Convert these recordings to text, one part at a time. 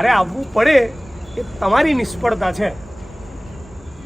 મારે આવવું પડે એ તમારી નિષ્ફળતા છે.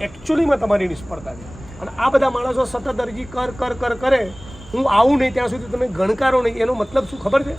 એકચ્યુઅલીમાં તમારી નિષ્ફળતા છે. અને આ બધા માણસો સતત અરજી કર કર કર, કરે. હું આવું નહીં ત્યાં સુધી તમે ગણકારો નહીં. એનો મતલબ શું ખબર છે?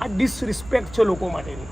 આ ડિસરિસ્પેક્ટ છે લોકો માટેની.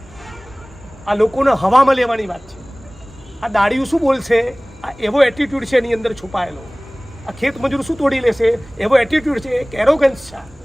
આ લોકોને હવામાં લેવાની વાત છે. આ દાડીયું શું બોલશે? આ એવો એટીટ્યૂડ છે એની અંદર છુપાયેલો. આ ખેત મજૂર શું તોડી લેશે? એવો એટીટ્યૂડ છે. એક એરોગન્સ છે.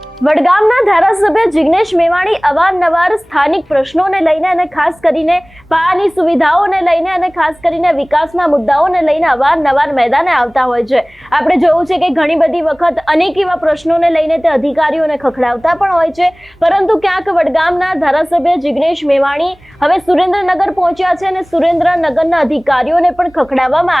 વડગામના ધારાસભ્ય જિગ્નેશ મેવાણી અવારનવાર સ્થાનિક પ્રશ્નોને લઈને અને ખાસ કરીને પાયાની સુવિધાઓને લઈને અને ખાસ કરીને વિકાસના મુદ્દાઓને લઈને અવારનવાર મેદાને આવતા હોય છે. આપણે જોયું છે કે ઘણી બધી વખત અનેક એવા પ્રશ્નોને લઈને તે અધિકારીઓને ખખડાવતા પણ હોય છે. પરંતુ ક્યાંક વડગામના ધારાસભ્ય જિગ્નેશ મેવાણી હવે સુરેન્દ્રનગર પહોંચ્યા છે અને સુરેન્દ્રનગરના અધિકારીઓને પણ ખખડાવવામાં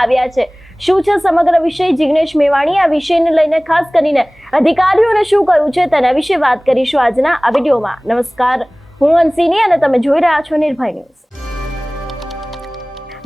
આવ્યા છે. શું છે સમગ્ર વિષય? જિગ્નેશ મેવાણી આ વિષયને લઈને ખાસ કરીને અધિકારીઓને શું કહ્યું છે તેના વિશે વાત કરીશું આજના આ વિડીયોમાં. નમસ્કાર, હું અંશિની અને તમે જોઈ રહ્યા છો નિર્ભય ન્યૂઝ.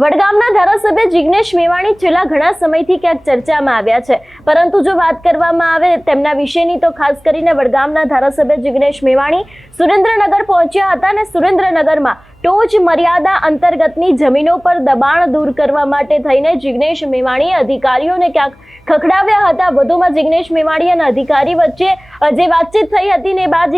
વડગામના ધારાસભ્ય જિગ્નેશ મેવાણી છેલ્લા ઘણા સમયથી ક્યાંક ચર્ચામાં આવ્યા છે. પરંતુ જો વાત કરવામાં આવે તેમના વિશેની તો ખાસ કરીને વડગામના ધારાસભ્ય જિગ્નેશ મેવાણી સુરેન્દ્રનગર પહોંચ્યા હતા અને સુરેન્દ્રનગરમાં ટોચ મર્યાદા અંતર્ગતની જમીનો પર દબાણ દૂર કરવા માટે થઈને જિગ્નેશ મેવાણીએ અધિકારીઓને ક્યાંક ખખડાવ્યા હતા. વધુમાં જિગ્નેશ મેવાણી અને અધિકારી વચ્ચે જે વાતચીત થઈ હતી ને બાદ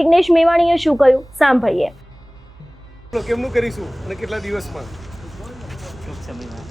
જિગ્નેશ મેવાણીએ શું કહ્યું? સાંભળીએ. કેમનું કરીશું અને કેટલા દિવસમાં? સમયમાં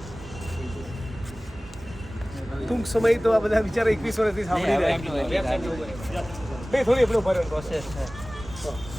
ટૂંક સમય તો આ બધા વિચારો એકવીસ વર્ષથી સાંભળી રહ્યા બે થોડી આપણો ભરે પ્રોસેસ છે.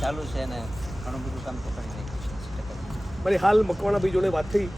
ચાલુ છે ને ઘણું બધું કામ તો કરી છે. મારી હાલ મકવાણાભાઈ જોડે વાત થઈ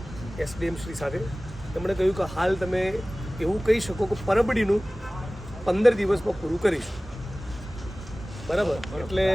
એસડીએમ શ્રી સાથે. તેમણે કહ્યું કે હાલ તમે એવું કહી શકો કે પરબડીનું પંદર દિવસમાં પૂરું કરીશું. બરાબર? એટલે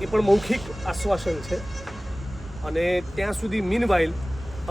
એ પણ મૌખિક આશ્વાસન છે. અને ત્યાં સુધી મીનવાઇલ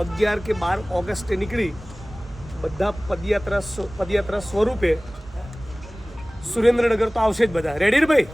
અગિયાર કે બાર ઓગસ્ટે નીકળી બધા પદયાત્રા પદયાત્રા સ્વરૂપે સુરેન્દ્રનગર તો આવશે જ બધા. રેડી ભાઈ?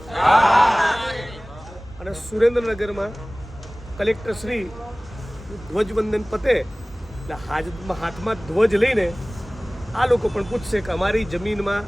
અને સુરેન્દ્રનગરમાં કલેક્ટર શ્રી ધ્વજવંદન પતે, એટલે હાજમાં હાથમાં ધ્વજ લઈને આ લોકો પણ પૂછશે કે અમારી જમીનમાં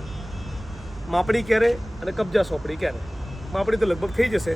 માપણી ક્યારે અને કબજા સોંપણી ક્યારે? માપણી તો લગભગ થઈ જશે.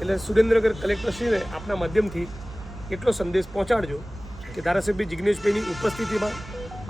એટલે સુરેન્દ્રનગર કલેક્ટરશ્રીને આપના માધ્યમથી એટલો સંદેશ પહોંચાડજો. કે ધારાસભ્ય જિગ્નેશભાઈની ઉપસ્થિતિમાં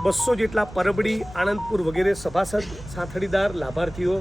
બસો જેટલા પરબડી, આણંદપુર વગેરે સભાસદ, સાથડીદાર, લાભાર્થીઓ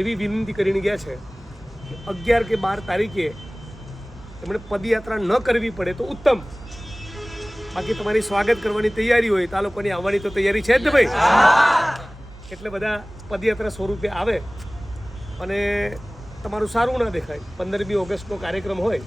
એવી વિનંતી કરીને ગયા છે કે અગિયાર કે બાર તારીખે એમણે પદયાત્રા ન કરવી પડે તો ઉત્તમ. બાકી તમારી સ્વાગત કરવાની તૈયારી હોય તો આ લોકોની આવવાની તો તૈયારી છે જ ને ભાઈ? એટલે બધા પદયાત્રા સ્વરૂપે આવે અને તમારું સારું ના દેખાય. પંદરમી ઓગસ્ટનો કાર્યક્રમ હોય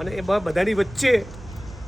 અને એમાં બધાની વચ્ચે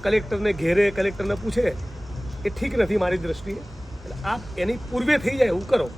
કલેક્ટરને ઘેરે કલેક્ટરને પૂછે એ ઠીક નથી મારી દ્રષ્ટિએ. એટલે આપ એની પૂર્વે થઈ જાય એવું કરો.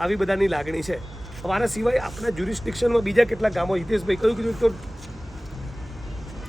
આવી બધાની લાગણી છે. હવે આના સિવાય આપણા જ્યુરિસ્ડિક્શનમાં બીજા કેટલા ગામો હિતેશભાઈ કયું કીધું તો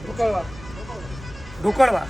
ઢોકળવા. ઢોકળવા.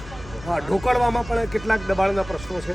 હા ઢોકળવામાં પણ કેટલાક દબાણના પ્રશ્નો છે.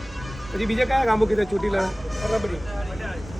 પછી બીજા કયા કામો કીધા ચોટીલા?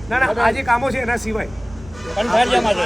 ના ના આ જે કામો છે એના સિવાય. કંઠારિયામાં છે.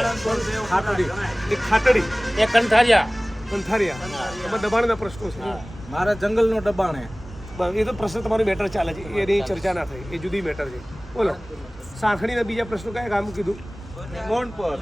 એ ખાટડી. એ કંઠારિયા. કંથારિયા એમાં દબાણના પ્રશ્નો છે. મારા જંગલનો દબાણ એ તો પ્રશ્ન તમારું મેટર ચાલે છે. એની ચર્ચા ના થાય. એ જુદી મેટર છે. બોલો. સાંખણીના બીજા પ્રશ્નો કયા કામ કીધું? મોણ પર.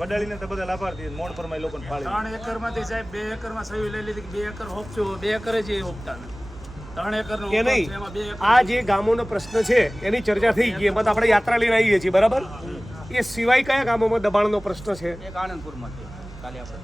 વડાલીને તો બધા લાભાર્થી મોણ પરમાં લોકોને ફાળી. ત્રણ એકરમાંથી સાહેબ બે એકરમાં સહી લઈ લીધી બે એકર હોપશું બે એકર જ એ હોપતા ત્રણ એકરનો એ નહીં? એકર. આ જે ગામોનો પ્રશ્ન છે એની ચર્ચા થઈ ગઈ. એમાં તો આપણે યાત્રા લઈને આવીએ છીએ બરાબર? એ સિવાય કયા ગામોમાં દબાણનો પ્રશ્ન છે? એક કાલે આપણે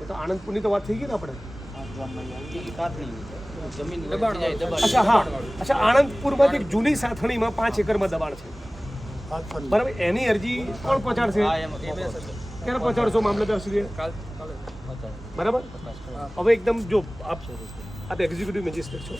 એ તો આણંદપુરની તો વાત થઈ ગઈ ને આપણે. અચ્છા હા. અચ્છા આણંદપુરમાં એક જૂની સાથણીમાં પાંચ એકરમાં દબાણ છે. બરાબર એની અરજી કોણ પહોંચાડશે. ક્યારે પહોંચાડશો મામલતદાર સુધી? બરાબર? હવે એકદમ જો આપ આપ એક્ઝિક્યુટિવ મેજિસ્ટ્રેટ છો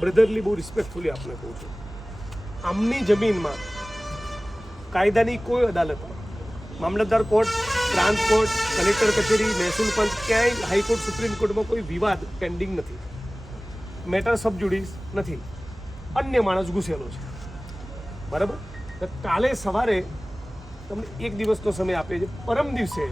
બ્રધરલી બહુ રિસ્પેક્ટફુલી આપને કહું છું. આમની જમીનમાં કાયદાની કોઈ અદાલતમાં મામલતદાર કોર્ટ કોર્ટ, કલેક્ટર કચેરી, મહેસૂલ પંચ, ક્યાંય હાઈકોર્ટ, સુપ્રીમ કોર્ટમાં કોઈ વિવાદ પેન્ડિંગ નથી. મેટર સબ જુડિસ નથી. અન્ય માણસ ઘૂસેલો છે. બરાબર? તો કાલે સવારે તમને એક દિવસનો સમય આપે છે પરમ દિવસે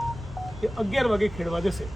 એ અગિયાર વાગે ખેડવા જશે.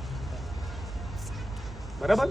બરાબર?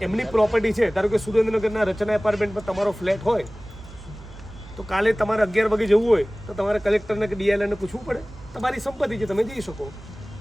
એમની પ્રોપર્ટી છે. ધારો કે સુરેન્દ્રનગરના રચના એપાર્ટમેન્ટમાં તમારો ફ્લેટ હોય, તો કાલે તમારે અગિયાર વાગે જવું હોય, તો તમારે કલેક્ટરને કે ડીએલએને પૂછવું પડે. તમારી સંપત્તિ છે, તમે જઈ શકો.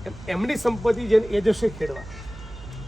એમ, એમની સંપત્તિ જેને એ જશે ખેડવા.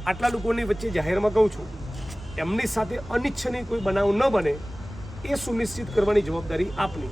આટલા લોકોની વચ્ચે જાહેરમાં કહું છું, એમની સાથે અનિચ્છનીય કોઈ બનાવ ન બને, એ સુનિશ્ચિત કરવાની જવાબદારી આપની.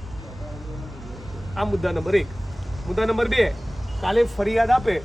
આ મુદ્દા નંબર એક. મુદ્દા નંબર બે, કાલે ફરિયાદ આપે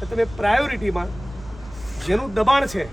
તો તમે પ્રાયોરિટીમાં જેનું દબાણ છે,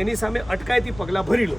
એની સામે અટકાયતી પગલાં ભરી લો.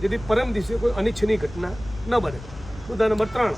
જેથી પરમ દિવસે કોઈ અનિચ્છનીય ઘટના ન બને. મુદ્દા નંબર ત્રણ.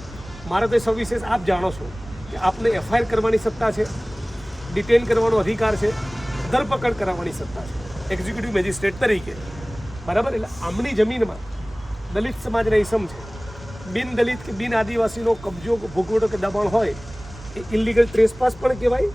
મારા તો સવિશેષ આપ જાણો છો કે આપને એફઆઈઆર કરવાની સત્તા છે ડિટેન કરવાનો અધિકાર છે, ધરપકડ કરાવવાની સત્તા છે, એક્ઝિક્યુટિવ મેજિસ્ટ્રેટ તરીકે. બરાબર? એટલે આમની જમીનમાં દલિત સમાજના ઇસમ છે. બિન દલિત કે બિન આદિવાસીનો કબજો ભૂગોળો કે દબાણ હોય, એ ઇલિગલ ટ્રેસપાસ પણ કહેવાય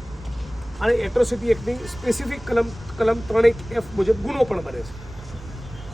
અને એટ્રોસિટી એક્ટની સ્પેસિફિક કલમ કલમ ત્રણ એક એફ મુજબ ગુનો પણ બને છે.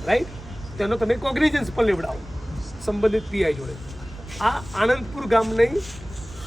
રાઈટ તેનો તમે કોગ્નિઝન્સ પણ લેવડાવો. સંબંધિત પીઆઈ જોડે. આ આનંદપુર ગામની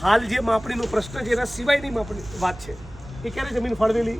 હાલ જે માપણીનો પ્રશ્ન છે એના સિવાયની માપણી વાત છે. એ ક્યારે જમીન ફાળવેલી?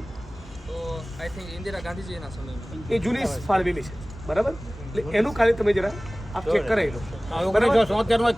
આઈ થિંક ઇન્દિરા ગાંધીજીના સમયમાં. એ જૂની ફાળવેલી છે. બરાબર? એટલે એનું કાર્ય તમે જરા આપ ચેક કરાવી લો.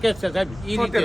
કેસ છે સાહેબ રીતે.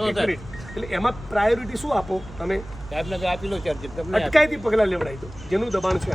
મિનિટ. એટલે એમાં પ્રાયોરિટી શું આપો તમે? સાહેબને તો આપી લો ચાર્જ તમને અટકાયતી પગલાં લેવડાવી દો જેનું દબાણ છે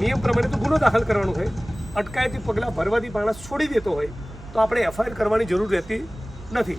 નિયમ પ્રમાણે તો ગુનો દાખલ કરવાનો હોય. અટકાયતી પગલાં ભરવાથી માણસ છોડી દેતો હોય તો આપણે એફઆઈઆર કરવાની જરૂર રહેતી નથી.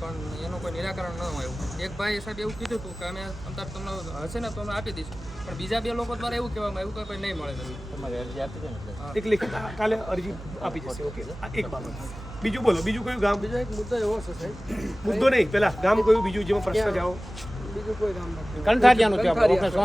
પણ એનું કોઈ નિરાકરણ ન આવ્યું એક ભાઈ સાહેબ એવું કીધું હતું કે અમે અંતર તમને હશે ને તો અમે આપી દઈશું. પણ બીજા બે લોકો દ્વારા એવું કહેવામાં આવ્યું કે કોઈ નહીં મળે તમારે અરજી આપી દે એક લેખિત કાલે અરજી આપી જશે. ઓકે. એક બાબત. બીજું બોલો બીજું કયું ગામ? બીજો એક મુદ્દો એવો છે સાહેબ. મુદ્દો નહીં પેલા ગામ કયું બીજું જેમાં પ્રશ્ન જાઓ. બીજું કોઈ કામ નથી. કંઠારિયાનું છે આપણે કંઠારિયા.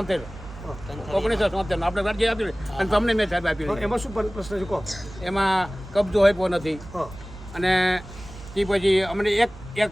ઓગણીસો સોતેર ઓગણીસો આપણે અરજી આપી અને તમને મેં સાહેબ આપી એમાં શું પર- પ્રશ્ન છે? કહો. એમાં કબજો આપ્યો નથી. હા. અને તે પછી અમને એક એક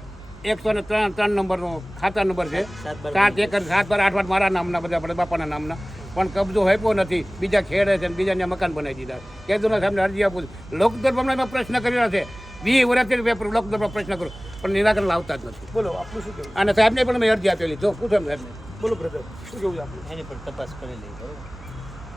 એકસો ને ત્રણ ત્રણ નંબરનો ખાતા નંબર છે. સાત બાર સાત એકર સાત બાર આઠ બાર મારા નામના બધા આપણે બાપાના નામના. પણ કબજો હેપો નથી. બીજા ખેડે છે અને બીજાને મકાન બનાવી દીધા. કેદુના સાહેબને અરજી આપું છું. લોકદરબારમાં એમાં પ્રશ્ન કર્યો છે. વીસ વર્ષથી પેપર લોકદરબાર પ્રશ્ન કરું. પણ નિરાકરણ લાવતા જ નથી. બોલો આપણું શું કહેવું? અને સાહેબને પણ મેં અરજી આપેલી. જો પૂછો સાહેબને. બોલો બ્રધર શું કેવું છે એની પણ તપાસ કરી બરોબર?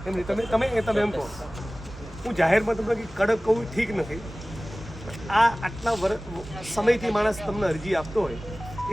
એમ નહીં તમે તમે એ તમે એમ કહો. હું જાહેરમાં તમને કડક કહું ઠીક નથી. આ આટલા વર સમયથી માણસ તમને અરજી આપતો હોય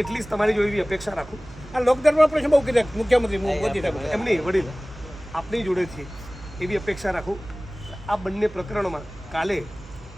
એટલી જ તમારી એવી અપેક્ષા રાખું. આ લોકડાઉનમાં પ્રશ્ન બહુ કીધા મુખ્યમંત્રી સાહેબ એમ નહીં વડીલ આપની જોડેથી એવી અપેક્ષા રાખું. આ બંને પ્રકરણોમાં કાલે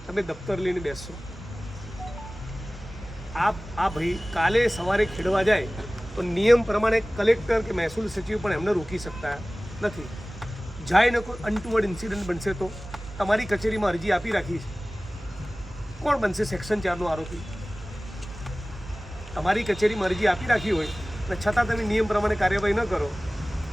તમે દફતર લઈને બેસશો. આ આ ભાઈ કાલે સવારે ખેડવા જાય તો નિયમ પ્રમાણે કલેક્ટર કે મહેસૂલ સચિવ પણ એમને રોકી શકતા નથી. જાય ન કોઈ અનટુવર્ડ ઇન્સિડન્ટ બનશે તો તમારી કચેરીમાં અરજી આપી રાખી છે. કોણ બનશે સેક્શન ચારનો આરોપી તમારી કચેરી અરજી આપી રાખી હોય અને છતાં તમે નિયમ પ્રમાણે કાર્યવાહી ન કરો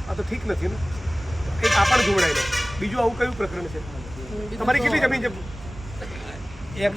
આ તો ઠીક નથી ને એક આ પણ જોડાય લો. બીજું આવું કયું પ્રકરણ છે? તમારી કેટલી જમીન છે? એક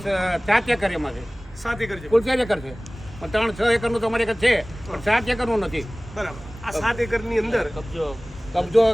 સાત એકર એમાં છે. સાત એકર છે કુલ ચાર એકર છે. પણ ત્રણ છ એકરનું તમારે છે. પણ સાત એકરનું નથી. બરાબર. આ સાત એકરની અંદર કબજો. કબજો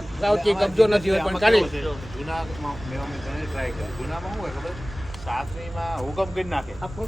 કબજો નથી હોય પણ ચાલી જૂનામાં મેં ટ્રાય કર્યો જૂનામાં શું હોય ખબર? સાસરીમાં હુકમ કરી નાખે. આપો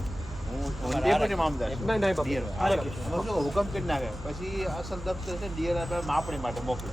હું હું ડેપ્યુટી મામદાર છું. ના ના બાપુ. ડીઆર. બરાબર એમાં શું હુકમ કરી નાખે. પછી અસલ દફતર છે ડીઆર આપણે માપણી માટે મોકલે.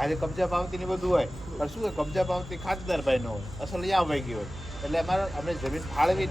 આજે કબજા પાવતી ને બધું હોય પણ શું કબજા પાવતી ખાતેદાર ભાઈ નો હોય અસલ યા વહી હોય. એટલે અમારે અમે જમીન ફાળવી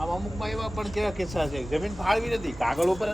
આમ અમુકમાં એવા પણ કેવા કિસ્સા છે જમીન ફાળવી નથી કાગળ ઉપર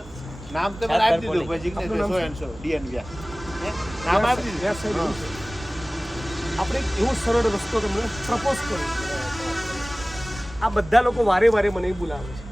નામ તમારે આપી દીધું ભાઈ જિગ્નેશ સો એન્ડ સો ડીએન વ્યા નામ આપી દીધું. એવું આપણે એવો સરળ રસ્તો તમને પ્રપોઝ કર્યો. આ બધા લોકો વારે વારે મને બોલાવે છે.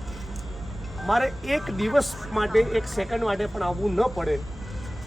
મારે એક દિવસ માટે, એક સેકન્ડ માટે પણ આવવું ન પડે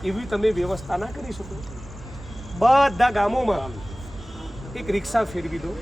એવી તમે વ્યવસ્થા ના કરી શકો. બધા ગામોમાં એક રિક્ષા ફેરવી દો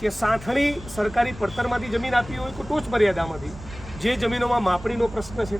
કે સાંથણી સરકારી પડતરમાંથી જમીન આપી હોય કે ટોચ મર્યાદામાંથી. જે જમીનોમાં માપણીનો પ્રશ્ન છે,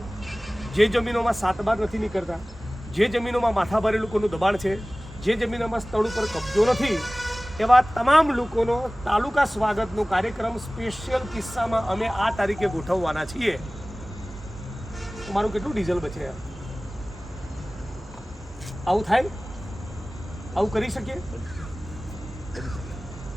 જે જમીનોમાં સાત બાર નથી નીકળતા, જે જમીનોમાં માથાભારે લોકોનું દબાણ છે, જે જમીનોમાં સ્થળ ઉપર કબજો નથી એવા તમામ લોકોનો તાલુકા સ્વાગતનો કાર્યક્રમ સ્પેશિયલ કિસ્સામાં અમે આ તારીખે ગોઠવવાના છીએ. મારું કેટલું ડીઝલ બચે આવું થાય? આવું કરી શકીએ?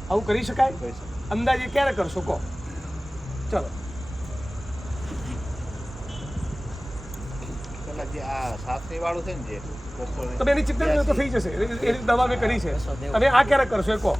આવું કરી શકાય. અંદાજે ક્યારે કરશો? કહો. ચલો. પેલા જે આ સાસરી વાળું છે ને જે તમે એની ચિંતા તો થઈ જશે. એની દવા મેં કરી છે. તમે આ ક્યારે કરશો? એ કહો.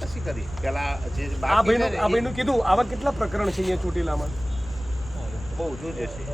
પછી કરી. પેલા જે આ ભાઈનું આ ભાઈનું કીધું આવા કેટલા પ્રકરણ છે અહીંયા ચોટીલામાં? બહુ જુદે છે.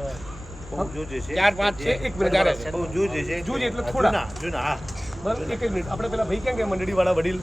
બહુ જૂજ છે. ચાર પાંચ છે. એક વધારે બહુ જૂજ છે. જૂજ એટલે થોડા. જૂના જૂના હા. બરાબર એક એક મિનિટ. આપણે પેલા ભાઈ ક્યાં ગયા? મંડળીવાળા વડીલ?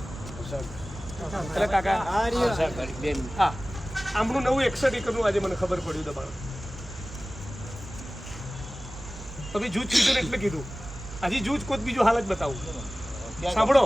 પેલા કાકા? હા. આમનું નવું એકસઠ એકરનું આજે મને ખબર પડ્યું દબાણ. તમે જૂજ કીધું એટલે કીધું. હજી જૂજ કોઈ બીજું હાલ જ બતાવું. સાંભળો.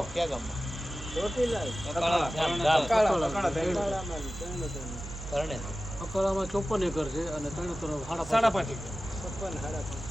ચોપન એકર છે અને ત્રણ ત્રણ સાડા સાડા પાંચ એકર. છપ્પન સાડા પાંચ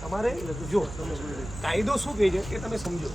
તમારે જો કાયદો શું કહે છે એ તમે સમજો.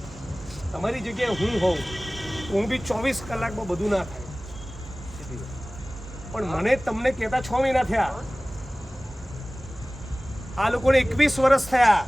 તમારી જગ્યાએ હું હોઉં હું બી ચોવીસ કલાકમાં બધું ના થાય. પણ મને તમને કહેતા છ મહિના થયા. આ લોકોને એકવીસ વર્ષ થયા.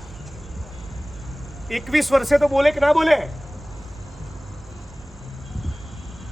એકવીસ વર્ષે તો બોલે કે ના બોલે?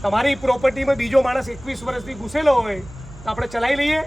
તમારી પ્રોપર્ટીમાં બીજો માણસ એકવીસ વર્ષથી ઘૂસેલો હોય, તો આપણે ચલાવી લઈએ?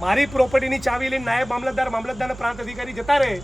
મારી પ્રોપર્ટીની ચાવી લઈને નાયબ મામલતદાર મામલતદારના પ્રાંત અધિકારી જતા રહે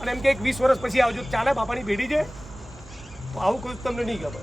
અને એમ કે એક વીસ વર્ષ પછી આવજો. ચાલે બાપાની ભેડી છે? તો આવું કહું તમને નહીં ખબર.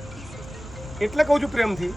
એટલે કહું છું પ્રેમથી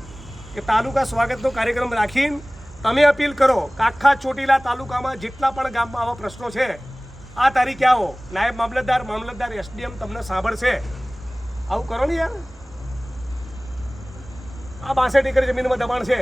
કે તાલુકા સ્વાગતનો કાર્યક્રમ રાખીને તમે અપીલ કરો કે આખા ચોટીલા તાલુકામાં જેટલા પણ ગામમાં આવા પ્રશ્નો છે, આ તારીખે આવો. નાયબ મામલતદાર મામલતદાર એસડીએમ તમને સાંભળશે. આવું કરો ને યાર. આ બાસઠ એકર જમીનમાં દબાણ છે.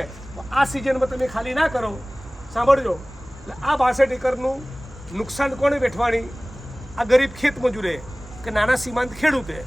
આ સિઝનમાં તમે ખાલી ના કરો. સાંભળજો. એટલે આ બાસઠ એકરનું નુકસાન કોને વેઠવાની આ ગરીબ ખેત મજૂરે કે નાના સીમાંત ખેડૂતે?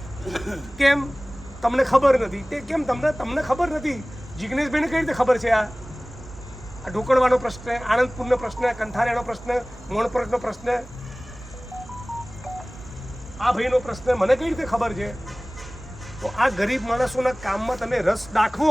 કેમ? તમને ખબર નથી. તે કેમ તમને તમને ખબર નથી? જિજ્ઞેશભાઈને કઈ રીતે ખબર છે આ? આ ઢોકળવાનો પ્રશ્ન આનંદપુરનો પ્રશ્ન કંથારેનો પ્રશ્ન મોણપરનો પ્રશ્ન. આ ભાઈનો પ્રશ્ન મને કઈ રીતે ખબર છે? તો આ ગરીબ માણસોના કામમાં તમે રસ દાખવો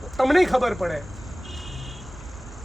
તો તમને ખબર પડે.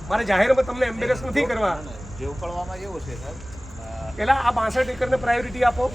મારે જાહેરમાં તમને એમ્બેરસ નથી કરવા. ઢોકળવામાં એવું છે સાહેબ. પેલા આ બાસઠ એકરને પ્રાયોરિટી આપો.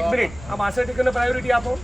એક મિનિટ આ બાસઠ એકરને પ્રાયોરિટી આપો.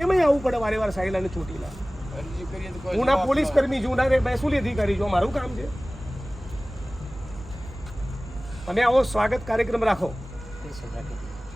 આમાં આવવું પડે વારે વાર સાહિલ અને ચોટીલા. હું ના પોલીસ કર્મી છું ના મહેસૂલી અધિકારી છું મારું કામ છે. તમે આવો સ્વાગત કાર્યક્રમ રાખો.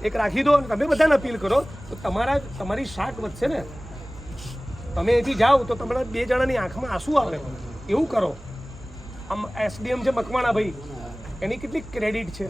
એક રાખી દો તમે બધાને અપીલ કરો તો તમારા તમારી શાક વધશે ને. તમે અહીંથી જાઓ તો તમારા બે જણાની આંખમાં આંસુ આવે. એવું કરો. આમ એસડીએમ છે મકવાણા ભાઈ. એની કેટલી ક્રેડિટ છે?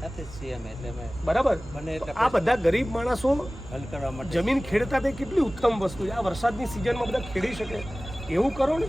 સાથે જ છીએ અમે એટલે અમે બરાબર? બને એટલે આ બધા ગરીબ માણસો હલ કરવા માટે. જમીન ખેડતા તે કેટલી ઉત્તમ વસ્તુ છે. આ વરસાદની સિઝનમાં બધા ખેડી શકે. એવું કરો ને.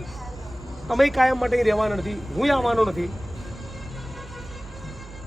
તમે કાયમ માટે રહેવાના નથી. હું આવવાનો નથી.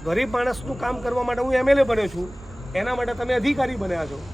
ગરીબ માણસનું કામ કરવા માટે હું એમએલએ બન્યો છું. એના માટે તમે અધિકારી બન્યા છો.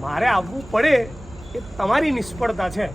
મારે આવવું પડે એ તમારી નિષ્ફળતા છે.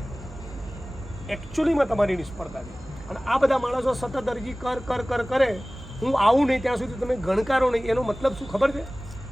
એકચ્યુઅલીમાં તમારી નિષ્ફળતા છે. અને આ બધા માણસો સતત અરજી કર કર કર કરે. હું આવું નહીં ત્યાં સુધી તમે ગણકારો નહીં, એનો મતલબ શું ખબર છે?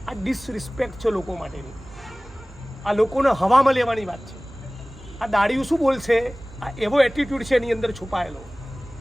આ ડિસરિસ્પેક્ટ છે લોકો માટેની. આ લોકોને હવામાં લેવાની વાત છે. આ દાડીયું શું બોલશે? આ એવો એટીટ્યૂડ છે એની અંદર છુપાયેલો.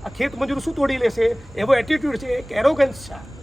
આ ખેત મજૂર શું તોડી લેશે? એવો એટીટ્યૂડ છે, એક એરોગન્સ છે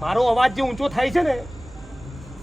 મારો અવાજ જે ઊંચો થાય છે ને,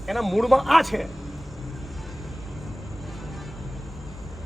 એના મૂળમાં આ છે.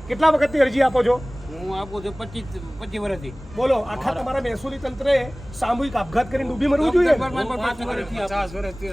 કેટલા વખતની અરજી આપો છો? હું આપું છું પચીસ પચીસ વર્ષથી. બોલો આખા તમારા મહેસૂલી તંત્રે સામૂહિક આપઘાત કરીને ડૂબી મરવું જોઈએ. પચાસ વર્ષથી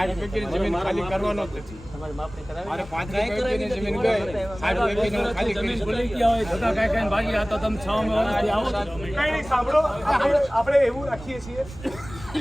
અને જમીન ખાલી કરવાનો જ નથી. તમારી માપણી કરાવી. મારે પાંત્રીસ વ્યક્તિની જમીન ગઈ. સાઠ વ્યક્તિને ખાલી કરી ભૂલી ગયા હોય. ધક્કા ખાઈ ખાઈને ભાગી આ તમે છ વર્ષથી આવો છો. નહીં સાંભળો આપણે આપણે એવું રાખીએ છીએ.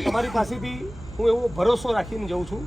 તમારી પાસેથી હું એવો ભરોસો રાખીને જઉં છું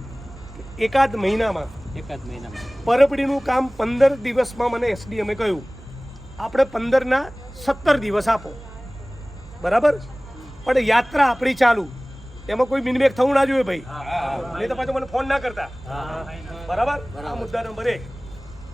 એકાદ મહિનામાં એકાદ મહિનામાં. પરપડીનું કામ પંદર દિવસમાં મને એસડીએમે કહ્યું. આપણે પંદરના સત્તર દિવસ આપો. બરાબર? પણ યાત્રા આપણી ચાલુ. એમાં કોઈ મિનમેક થવું ના જોઈએ ભાઈ. નહીં તો પાછું મને ફોન ના કરતા. બરાબર? આ મુદ્દા નંબર એક.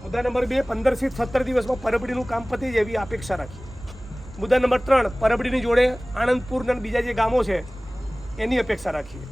મુદ્દા નંબર બે પંદરથી સત્તર દિવસમાં પરબડીનું કામ પતી જાય એવી અપેક્ષા રાખી. મુદ્દા નંબર ત્રણ પરબડીની જોડે આણંદપુર અને બીજા જે ગામો છે એની અપેક્ષા રાખીએ.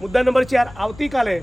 મુદ્દા નંબર ચાર આવતીકાલે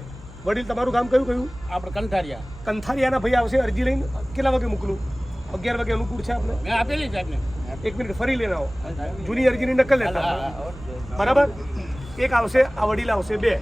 વડીલ તમારું ગામ કયું કયું? આપણે કંઠારિયા કંથારિયાના ભાઈ આવશે અરજી લઈને. કેટલા વાગે મોકલું? અગિયાર વાગે અનુકૂળ છે આપણે મેં આપેલી સાહેબને એક મિનિટ ફરી લઈને આવો. જૂની અરજીની નકલ લેતા બરાબર? એક આવશે આ વડીલ આવશે બે.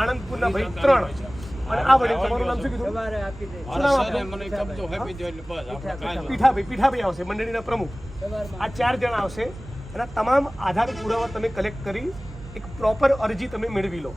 આણંદપુરના ભાઈ ત્રણ. અને આ વડીલ તમારું નામ શું કીધું? સવારે આપી દે. શું નામ મારા સરે આપનું? મને કબજો આપી દો એટલે બસ આપણે કાંઈ પીઠાભાઈ પીઠાભાઈ આવશે મંડળીના પ્રમુખ. આ ચાર જણા આવશે અને તમામ આધાર પુરાવા તમે કલેક્ટ કરી એક પ્રોપર અરજી તમે મેળવી લો.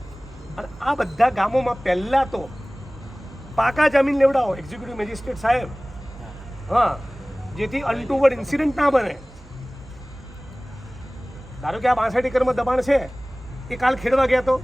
અને આ બધા ગામોમાં પહેલાં તો પાકા જમીન લેવડાવો એક્ઝિક્યુટિવ મેજિસ્ટ્રેટ સાહેબ. હા, જેથી અનટુવર્ડ ઇન્સિડન્ટ ના બને. ધારો કે આ બાસઠ એકરમાં દબાણ છે, એ કાલ ખેડવા ગયા તો?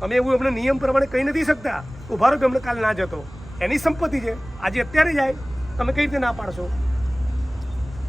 તમે એવું એમને નિયમ પ્રમાણે કહી નથી શકતા. ઊભા રહો કે અમને કાલ ના જતો. એની સંપત્તિ છે. આજે અત્યારે જાય, તમે કઈ રીતે ના પાડશો?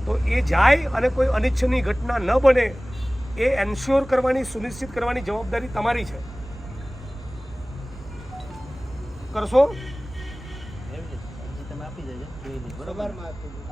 તો એ જાય અને કોઈ અનિચ્છનીય ઘટના ન બને, એ એન્શ્યોર કરવાની, સુનિશ્ચિત કરવાની જવાબદારી તમારી છે. કરશો? તમે આપી દેજો. જોઈ લઈશ બરોબર?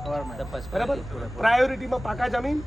સવારમાં તપાસ બરાબર? પ્રાયોરિટીમાં પાકા જમીન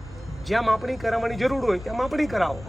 જ્યાં માપણી કરાવવાની જરૂર હોય ત્યાં માપણી કરાવો.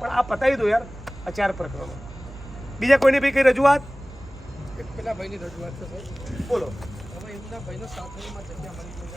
પણ આ પતાવી દો યાર આ ચાર પ્રકરણો. બીજા કોઈને બી કઈ રજૂઆત? પેલા ભાઈની રજૂઆત છે સાહેબ. બોલો. હવે એમના ભાઈનો સાથળીમાં જગ્યા મળી ગઈ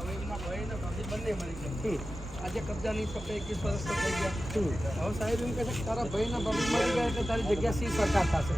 હવે એમના ભાઈને ભાભી બંને મળી ગયા. આજે કબજાની ફક્ત એકવીસ વર્ષ થઈ ગયા. હવે સાહેબ એમ કહે છે કે તારા ભાઈના ભાભી મળી ગયા એટલે તારી જગ્યા સી સરકાર થશે?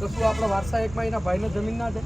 તો શું આપણો વારસા એકમાં એના ભાઈને જમીન ના દે?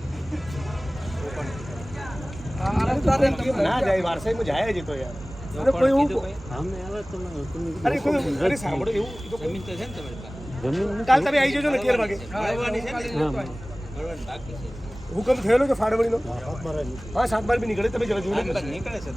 ના જાય વારસાઈમાં જાય જ તો યાર. અને કોઈ એવું અરે કોઈ અરે સાંભળો એવું એ તો કોઈ- જમીન તો છે ને તમારી પાસે. કાલ તમે આવી જજો અગિયાર વાગે. મળવાની છે ને? મળવાની બાકી છે. હુકમ થયેલો છે ફાળવણીનો? હા સાત બાર બી નીકળે તમે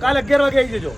કાલ અગિયાર વાગે આવી જજો.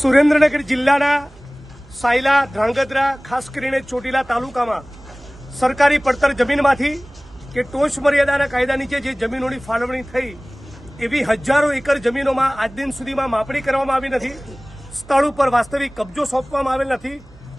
સુરેન્દ્રનગર જિલ્લાના સાયલા, ધ્રાંગધ્રા, ખાસ કરીને ચોટીલા તાલુકામાં સરકારી પડતર જમીનમાંથી કે ટોચ મર્યાદાના કાયદા નીચે જે જમીનોની ફાળવણી થઈ, એવી હજારો એકર જમીનોમાં આજ દિન સુધીમાં માપણી કરવામાં આવી નથી. સ્થળ ઉપર વાસ્તવિક કબજો સોંપવામાં આવેલ નથી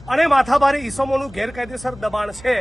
અને માથાભારે ઈસમોનું ગેરકાયદેસર દબાણ છે.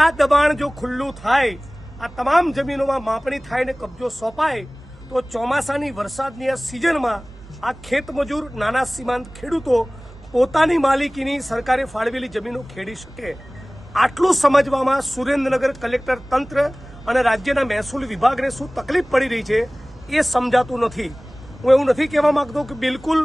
આ દબાણ જો ખુલ્લું થાય, આ તમામ જમીનોમાં માપણી થાય ને કબજો સોંપાય, તો ચોમાસાની વરસાદની આ સિઝનમાં આ ખેતમજૂર નાના સીમાંત ખેડૂતો પોતાની માલિકીની સરકારે ફાળવેલી જમીનો ખેડી શકે. આટલું સમજવામાં સુરેન્દ્રનગર કલેક્ટર તંત્ર અને રાજ્યના મહેસૂલ વિભાગને શું તકલીફ પડી રહી છે એ સમજાતું નથી. હું એવું નથી કહેવા માંગતો કે બિલકુલ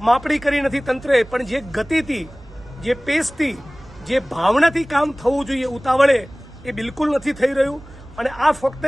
માપણી કરી નથી તંત્રએ, પણ જે ગતિથી, જે પેસથી, જે ભાવનાથી કામ થવું જોઈએ ઉતાવળે એ બિલકુલ નથી થઈ રહ્યું. અને આ ફક્ત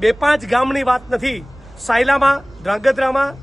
બે પાંચ ગામની વાત નથી. સાયલામાં, ધ્રાંગધ્રામાં,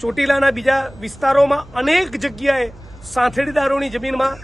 ચોટીલાના બીજા વિસ્તારોમાં અનેક જગ્યાએ સાંથેડીદારોની જમીનમાં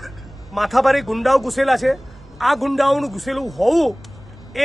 માથાભારે ગુંડાઓ ઘૂસેલા છે. આ ગુંડાઓનું ઘૂસેલું હોવું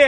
એ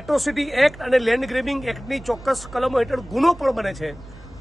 એટ્રોસિટી એક્ટ અને લેન્ડ ગ્રેબિંગ એક્ટની ચોક્કસ કલમો હેઠળ ગુનો પણ બને છે.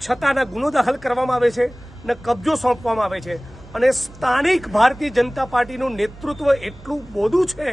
છતાંના ગુનો દાખલ કરવામાં આવે છે ને કબજો સોંપવામાં આવે છે. અને સ્થાનિક ભારતીય જનતા પાર્ટીનું નેતૃત્વ એટલું બોધું છે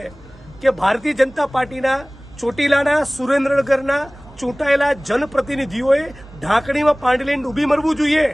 કે ભારતીય જનતા પાર્ટીના ચોટીલાના, સુરેન્દ્રનગરના ચૂંટાયેલા જનપ્રતિનિધિઓએ ઢાંકણીમાં પાંડલીને ડૂબી મરવું જોઈએ.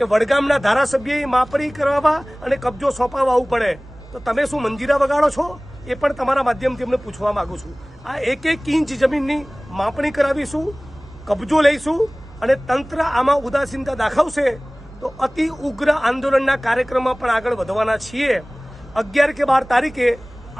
કે વડગામના ધારાસભ્યએ માપણી કરાવવા અને કબજો સોંપાવવા આવવું પડે. તો તમે શું મંજીરા વગાડો છો? એ પણ તમારા માધ્યમથી અમને પૂછવા માગું છું. આ એક એક ઇંચ જમીનની માપણી કરાવીશું, કબજો લઈશું અને તંત્ર આમાં ઉદાસીનતા દાખવશે તો અતિ ઉગ્ર આંદોલનના કાર્યક્રમમાં પણ આગળ વધવાના છીએ. અગિયાર કે બાર તારીખે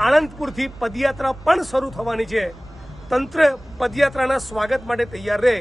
આણંદપુરથી પદયાત્રા પણ શરૂ થવાની છે. તંત્ર પદયાત્રાના સ્વાગત માટે તૈયાર રહે.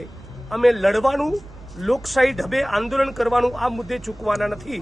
અમે લડવાનું લોકશાહી ઢબે આંદોલન કરવાનું આ મુદ્દે ચૂકવાના નથી.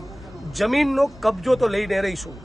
જમીનનો કબજો તો લઈને રહીશું.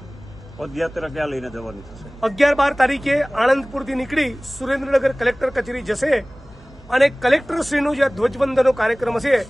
પદયાત્રા ક્યાં લઈને જવાની થશે? અગિયાર બાર તારીખે આણંદપુરથી નીકળી સુરેન્દ્રનગર કલેક્ટર કચેરી જશે અને કલેક્ટરશ્રીનો જે ધ્વજવંદનનો કાર્યક્રમ હશે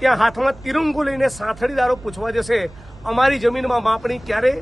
ત્યાં હાથમાં તિરંગો લઈને સાથળીદારો પૂછવા જશે અમારી જમીનમાં માપણી ક્યારે?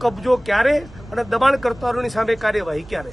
કબજો ક્યારે? અને દબાણકર્તાઓની સામે કાર્યવાહી ક્યારે?